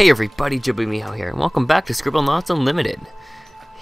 Hey everybody, Ghibli Mehow here, and welcome back to Scribble Scribblenauts Unlimited.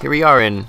Here we are in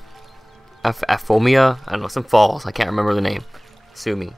Aphomia, I don't know, some falls, I can't remember the name. Sue me.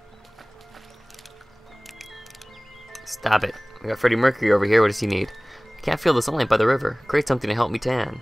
Stop it. We got Freddie Mercury over here, what does he need? I can't feel the sunlight by the river. Create something to help me tan.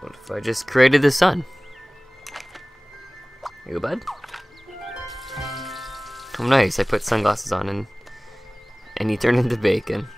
What if I just created the sun? You bud? Oh nice, I put sunglasses on and and he turned into bacon.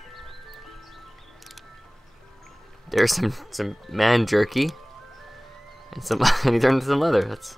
There's some some man jerky. And some and he turned into some leather. That's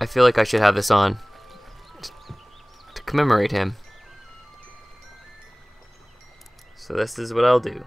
I feel like I should have this on to commemorate him. So this is what I'll do.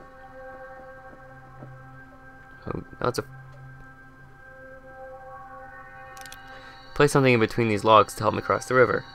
Oh, that's a Place something in between these logs to help me cross the river.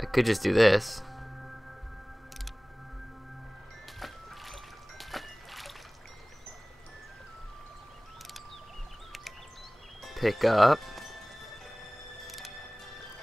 I could just do this. Pick up.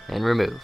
And remove.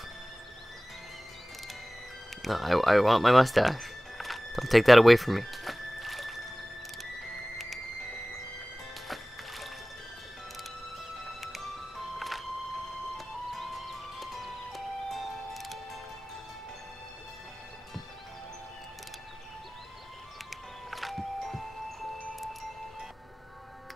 No, I, I want my mustache. Don't take that away from me.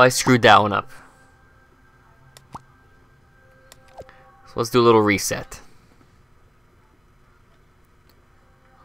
Well, I screwed that one up. So let's do a little reset.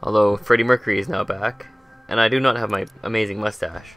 Although Freddie Mercury is now back, and I do not have my amazing mustache.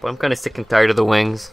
But I'm kind of sick and tired of the wings.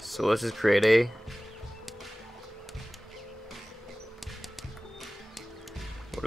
So let's just create a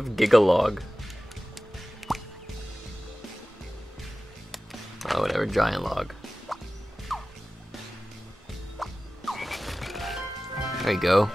If Gigalog? Oh, whatever, giant log. There you go.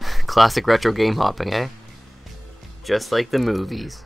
Classic retro game hopping, eh? Just like the movies.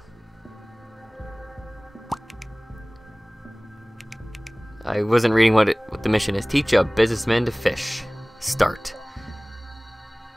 I wasn't reading what it, what the mission is. Teach a businessman to fish. Start.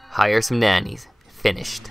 Hire some nannies. Finished.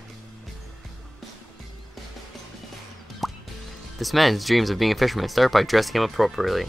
This man's dreams of being a fisherman start by dressing him appropriately.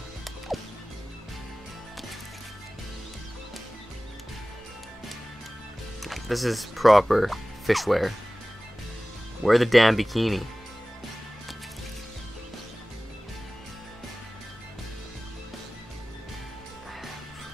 This is proper fishwear. Wear the damn bikini.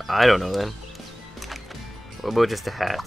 I don't know then. What about just a hat?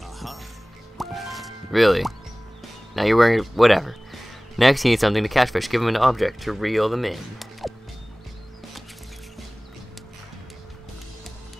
Uh-huh. Really? Now you're wearing whatever. Next, you need something to catch fish. Give him an object to reel them in.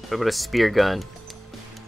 What about a spear gun?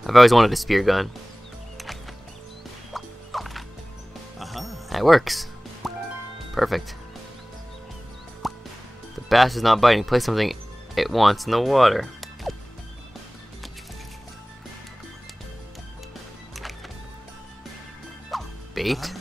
I've always wanted a spear gun. Uh -huh. That works. Perfect. The bass is not biting. Place something it wants in the water. Bait?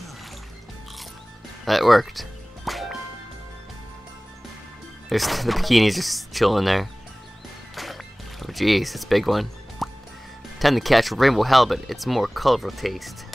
That worked. There's the bikini's just chilling there. Oh jeez, it's a big one. Time to catch a rainbow halibut. It's more colorful taste.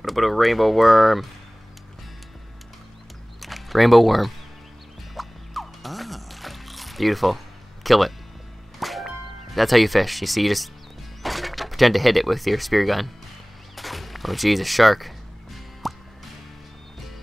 What about a rainbow worm? Rainbow worm. Ah. Beautiful. Kill it. That's how you fish. You see, you just pretend to hit it with your spear gun. Oh geez, a shark.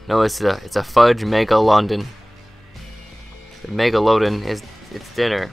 No, it's a it's a fudge megalodon. The megalodon is its dinner.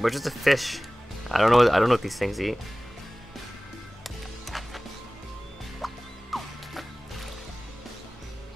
We're just a fish. I don't know. What, I don't know what these things eat.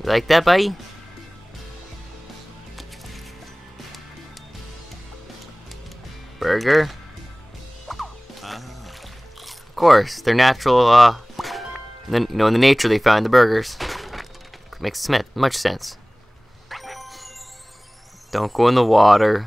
Like that, buddy? Burger? Of course, they're natural, uh, then, you know, in the nature they find the burgers. Makes much sense. Don't go in the water.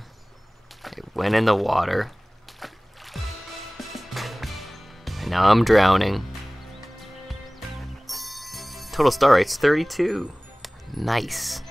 It went in the water. And now I'm drowning. Total Starite's 32. Nice.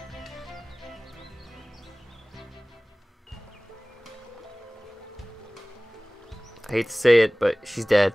I hate to say it, but she's dead.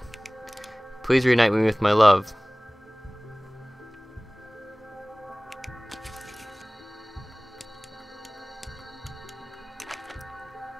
Please reunite me with my love.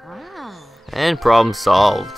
Ah. And problem solved.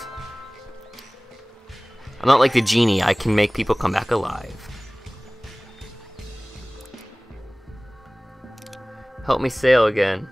I'm not like the genie, I can make people come back alive. Help me sail again.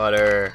Water.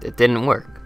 It didn't work.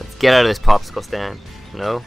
Let's get out of this popsicle stand. No?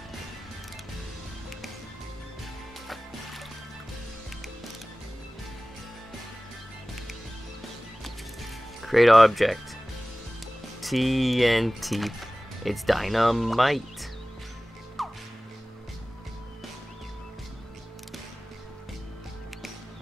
Create object. TNT. It's dynamite.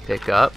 Pick up.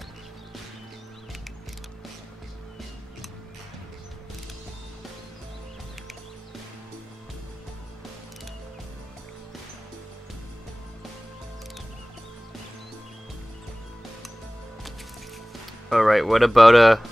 Alright, what about a...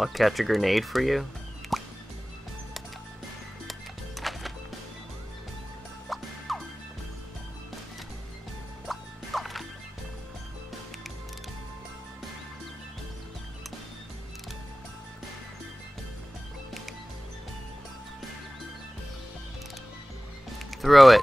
I'll catch a grenade for you? Throw it.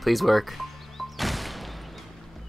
Please work.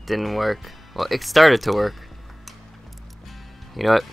Didn't work. Well, it started to work. You know what?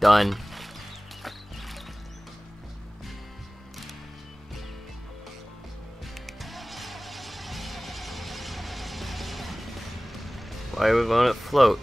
Done. Why won't it float?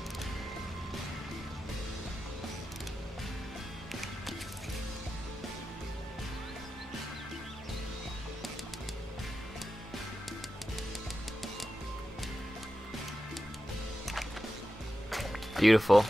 Beautiful.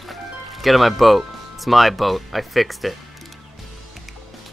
Get on my boat. It's my boat. I fixed it.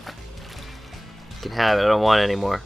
You can have it. I don't want it anymore.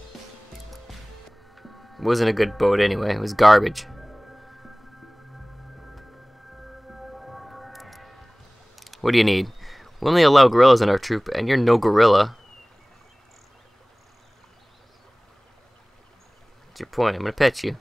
It wasn't a good boat anyway. It was garbage. What do you need? We only allow gorillas in our troop, and you're no gorilla. What's your point? I'm gonna pet you.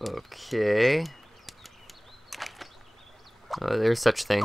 Okay. Oh, there's such thing.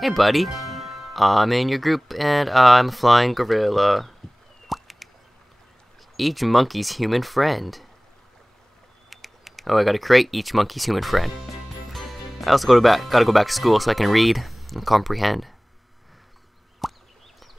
Hey, buddy. I'm in your group, and I'm a flying gorilla. Each monkey's human friend. Oh, I gotta create each monkey's human friend. I also go to back, gotta go back to school so I can read and comprehend.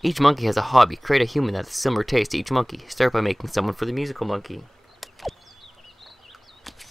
Each monkey has a hobby. Create a human that has similar taste to each monkey. Start by making someone for the musical monkey.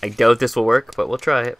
I doubt this will work, but we'll try it.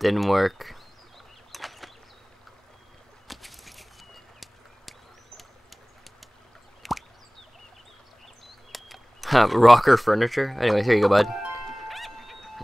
Didn't work. Rocker furniture? Anyway, here you go, bud.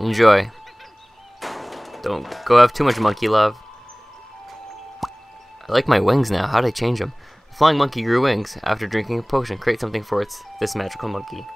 Enjoy. Don't go have too much monkey love. I like my wings now. How'd I change them? The flying monkey grew wings. After drinking a potion, create something for its this magical monkey.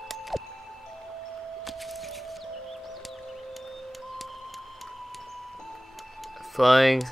Flying...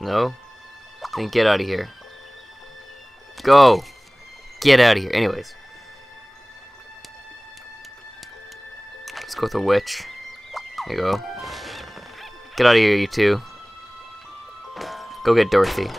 No? Then get out of here. Go! Get out of here. Anyways. Let's go with a witch. There you go. Get out of here, you two. Go get Dorothy.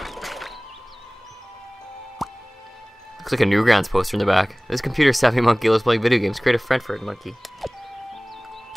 Looks like a Newgrounds poster in the back. This computer savvy monkey loves playing video games. Create a friend for it, monkey.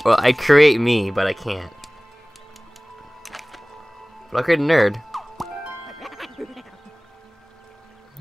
Well, I'd create me, but I can't. But I'll create a nerd.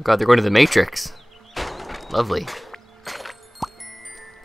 God, they're going to the Matrix. Lovely.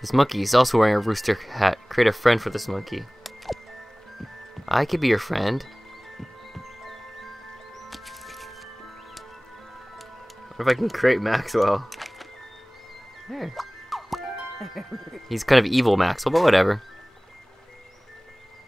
This monkey is also wearing a rooster hat. Create a friend for this monkey. I could be your friend. What if I can create Maxwell? There. He's kind of evil Maxwell, but whatever.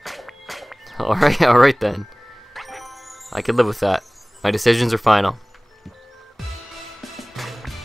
Alright, alright then. I can live with that. My decisions are final.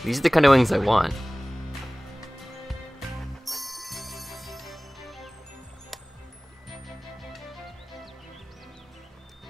These are the kind of wings I want.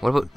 What about...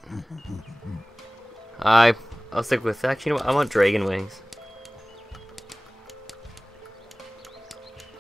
I... I'll stick with... Actually, you know what? I want dragon wings.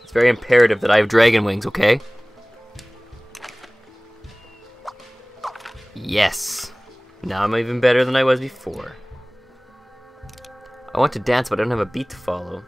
It's very imperative that I have dragon wings, okay? Yes. Now I'm even better than I was before. I want to dance, but I don't have a beat to follow.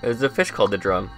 There's a fish called the drum.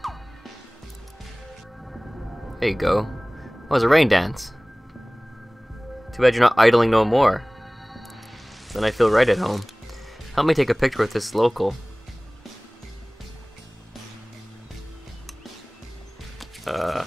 There you go. Oh, it's a rain dance. Too bad you're not idling no more. Then I feel right at home. Help me take a picture with this local. Uh...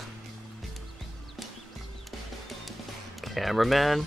Cameraman?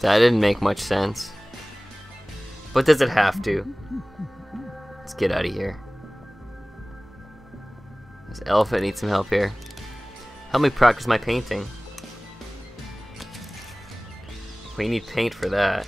That didn't make much sense. But does it have to? Let's get out of here. This elephant needs some help here. Help me practice my painting. We need paint for that.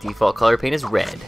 Default color paint is red.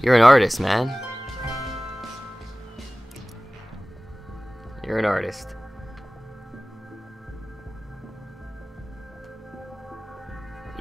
You're an artist, man. You're an artist.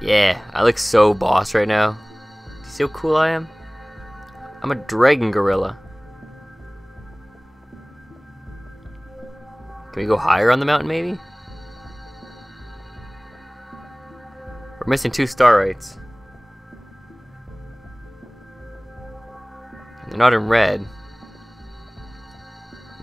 Yeah, I look so boss right now. You see how cool I am? I'm a dragon gorilla. Can we go higher on the mountain, maybe? We're missing two Starites. They're not in red.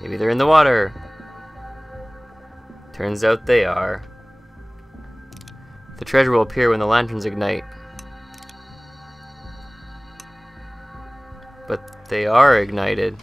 Maybe they're in the water. Turns out they are. The treasure will appear when the lanterns ignite. But they are ignited.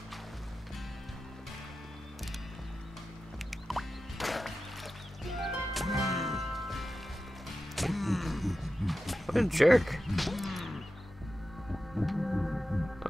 What a jerk.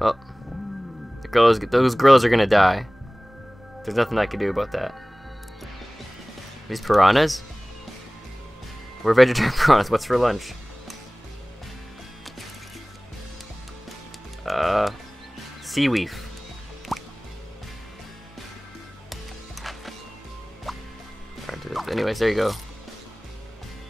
Well, the girls, those girls are gonna die. There's nothing I can do about that. These piranhas? We're vegetarian piranhas. What's for lunch? Uh, seaweed. Anyways, there you go.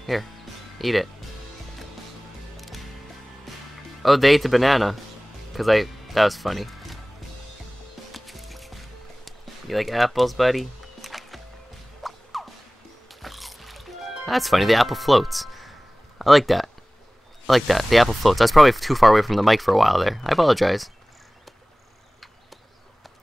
Here, eat it. Oh, they ate the banana. Because I... That was funny. You like apples, buddy? That's funny, the apple floats. I like that. I like that. The apple floats. I was probably too far away from the mic for a while there. I apologize.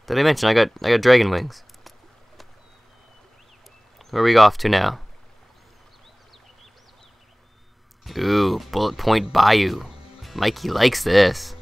Did I mention I got I got dragon wings? Where are we off to now? Ooh, Bullet Point Bayou. Mikey likes this.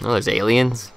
Oh, there's aliens.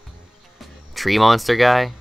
Tree monster guy.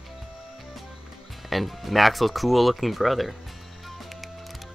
And Maxwell's cool looking brother.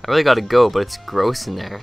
I really gotta go, but it's gross in there.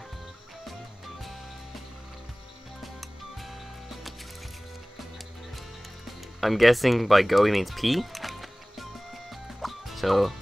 I'm guessing by go he means pee. So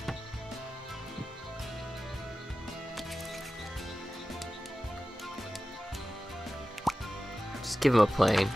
just give him a plane.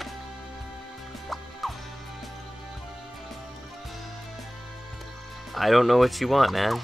I don't know what you want, man.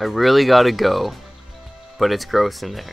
I really gotta go, but it's gross in there.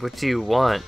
What do you want?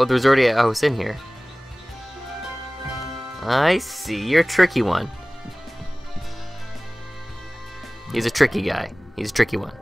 Oh, there's already a house in here. I see. You're a tricky one. He's a tricky guy. He's a tricky one.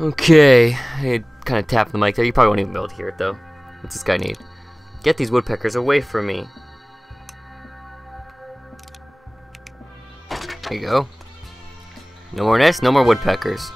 Okay. I kind of tapped the mic there. You probably won't even be able to hear it, though. What's this guy need? Get these woodpeckers away from me. There you go. No more nests, no more woodpeckers.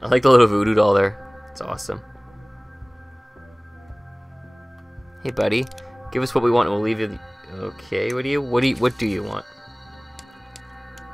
I like the little voodoo doll there. It's awesome. Hey, buddy. Give us what we want and we'll leave you... Okay, what do you... What do you... What do you want?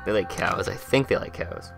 They like cows. I think they like cows.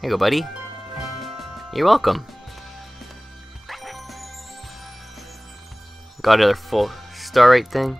Here you go, buddy. You're welcome. Got another full starite thing.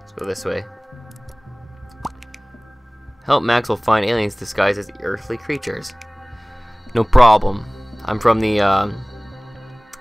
Let's go this way. Help Maxwell find aliens disguised as earthly creatures. No problem. I'm from the, um,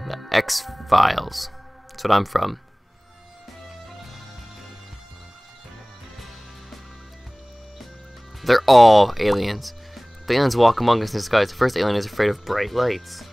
the X-Files. That's what I'm from. They're all aliens. The aliens walk among us in disguise. The first alien is afraid of bright lights.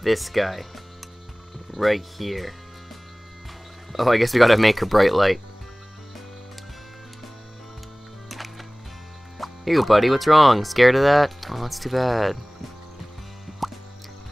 This guy. Right here. Oh, I guess we gotta make a bright light. You buddy. What's wrong? Scared of that? Oh, that's too bad.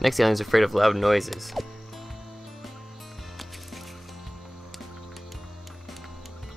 Next alien's afraid of loud noises.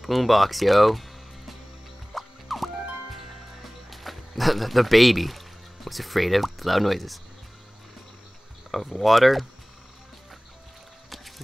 Boombox, yo. the, the, the baby was afraid of loud noises. Of water.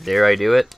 Dare I do it?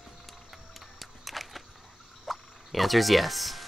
The answer is yes.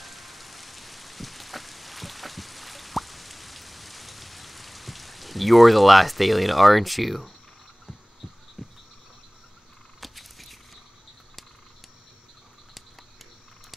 You're the last alien, aren't you?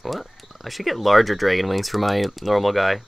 What? I should get larger dragon wings for my normal guy.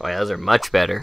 Oh yeah, those are much better.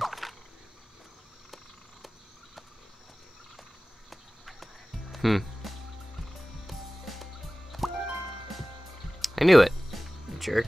Hmm. Knew it. Jerk.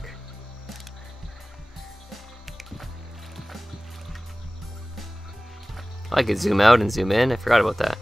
I could zoom out and zoom in. I forgot about that.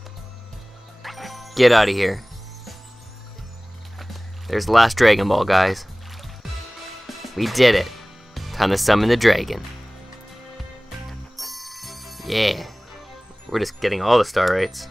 Get out of here. There's the last Dragon Ball, guys. We did it. Time to summon the dragon. Yeah. We're just getting all the Starites.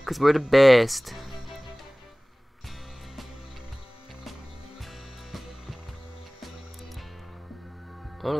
Because we're the best.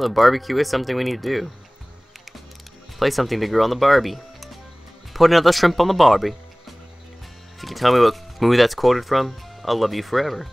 The barbecue is something we need to do. Play something to grill on the Barbie. Put another shrimp on the Barbie. If you can tell me what movie that's quoted from, I'll love you forever.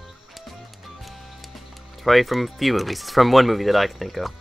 It's probably from a few movies. It's from one movie that I can think of.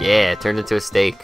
Yeah, it turned into a steak.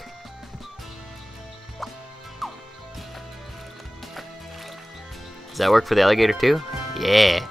Does that work for the alligator too? Yeah.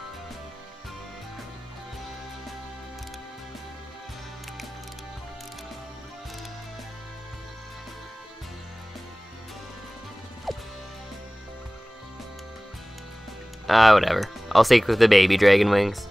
Ah, whatever. I'll stick with the baby dragon wings.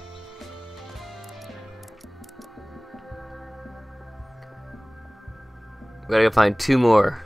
We gotta go find two more.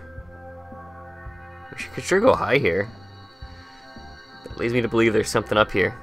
We should, could sure go high here. That leads me to believe there's something up here.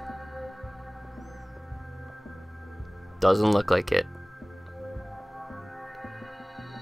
Doesn't look like it.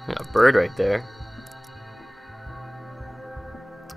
A bird right there.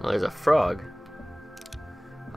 Well, there's a frog.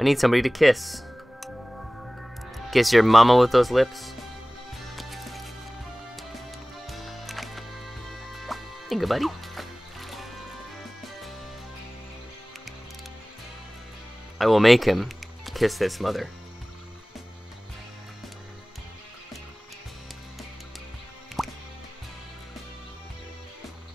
I need somebody to kiss. Kiss your mama with those lips. Think buddy. I will make him kiss this mother.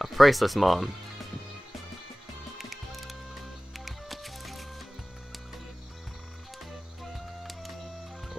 A priceless mom.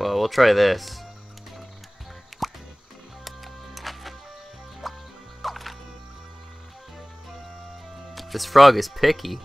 Well, we'll try this. This frog is picky.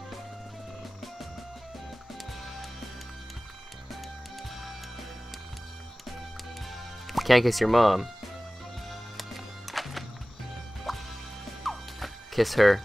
Can't kiss your mom. Kiss her.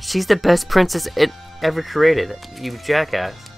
She's the best princess it ever created, you jackass.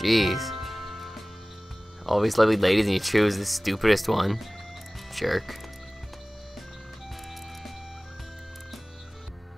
Jeez. All these lovely ladies and you choose the stupidest one. Jerk.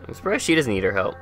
I'm surprised she doesn't need her help.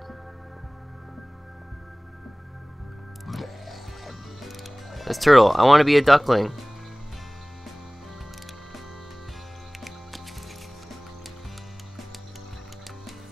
This turtle, I want to be a duckling.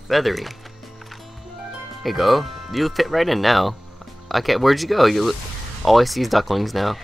Feathery. There you go. You fit right in now. Okay, where'd you go? You all I see is ducklings now.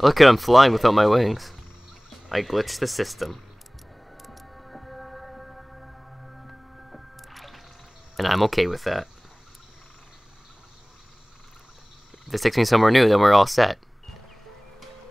Look at I'm flying without my wings. I glitched the system. And I'm okay with that. If this takes me somewhere new, then we're all set.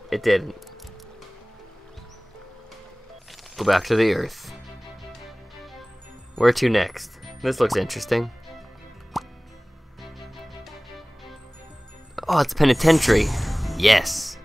It didn't. Go back to the Earth. Where to next? This looks interesting. Oh, it's penitentiary. Yes.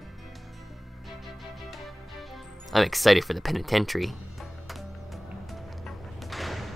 I'm excited for the penitentiary.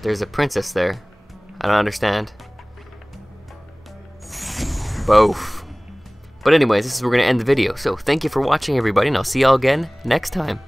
There's a princess there. I don't understand. Both. But anyways, this is where we're going to end the video. So thank you for watching, everybody, and I'll see y'all again next time.